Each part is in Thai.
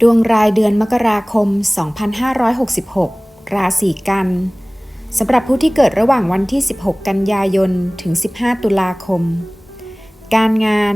ดวงรายเดือนมกราคม 2566 ราศีกัน สำหรับผู้ที่เกิดระหว่างวันที่ 16 กันยายน ถึง 15 ตุลาคม การงาน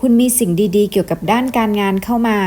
คุณมีสิ่งดีๆ เกี่ยวกับด้านการงานเข้ามา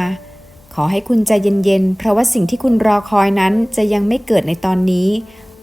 ขอให้คุณใจเย็นๆ เพราะว่าสิ่งที่คุณรอคอยนั้นจะยังไม่เกิดในตอนนี้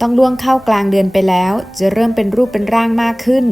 ต้องล่วงเข้ากลางเดือนไปแล้ว จะเริ่มเป็นรูปเป็นร่างมากขึ้น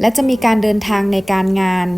และจะมีการเดินทางในการงาน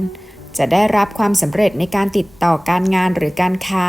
จะได้รับความสำเร็จในการติดต่อการงานหรือการค้า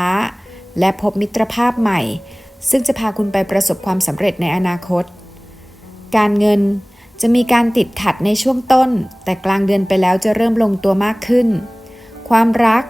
และพบมิตรภาพใหม่ ซึ่งจะพาคุณไปประสบความสำเร็จในอนาคต การเงินจะมีการติดขัดในช่วงต้น แต่กลางเดือนไปแล้วจะเริ่มลงตัวมากขึ้น ความรัก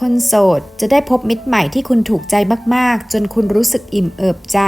คนโสดจะได้พบมิตรใหม่ที่คุณถูกใจมากๆ จนคุณรู้สึกอิ่มเอิบใจ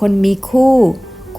คนมีคู่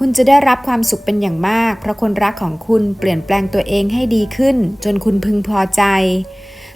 คุณจะได้รับความสุขเป็นอย่างมาก เพราะคนรักของคุณเปลี่ยนแปลงตัวเองให้ดีขึ้น จนคุณพึงพอใจ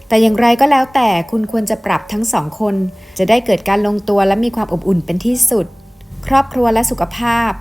แต่อย่างไรก็แล้วแต่คุณควรจะปรับทั้งสองคน จะได้เกิดการลงตัวและมีความอบอุ่นเป็นที่สุด ครอบครัวและสุขภาพ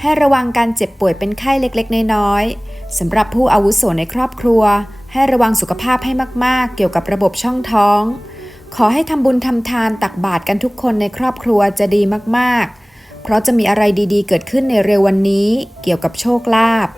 ให้ระวังการเจ็บป่วยเป็นไข้เล็กๆ น้อยๆสำหรับผู้อาวุโสในครอบครัว ให้ระวังสุขภาพให้มาก ๆ เกี่ยวกับระบบช่องท้อง ขอให้ทำบุญทำทานตักบาตรกันทุกคนในครอบครัวจะดีมากๆ เพราะจะมีอะไรดีๆ เกิดขึ้นในเร็ววันนี้เกี่ยวกับโชคลาภ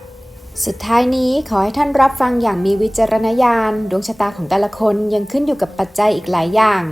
สุดท้ายนี้ขอให้ท่านรับฟังอย่างมีวิจารณญาณ ดวงชะตาของแต่ละคนยังขึ้นอยู่กับปัจจัยอีกหลายอย่าง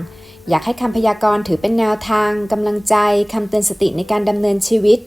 อยากให้คำพยากรณ์ถือเป็นแนวทางกำลังใจคำเตือนสติในการดำเนินชีวิต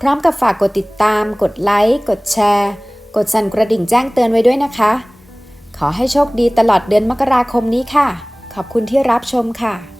พร้อมกับฝากกดติดตาม กดไลค์กดแชร์ กดสั่นกระดิ่งแจ้งเตือนไว้ด้วยนะคะ ขอให้โชคดีตลอดเดือนมกราคมนี้ค่ะ ขอบคุณที่รับชมค่ะ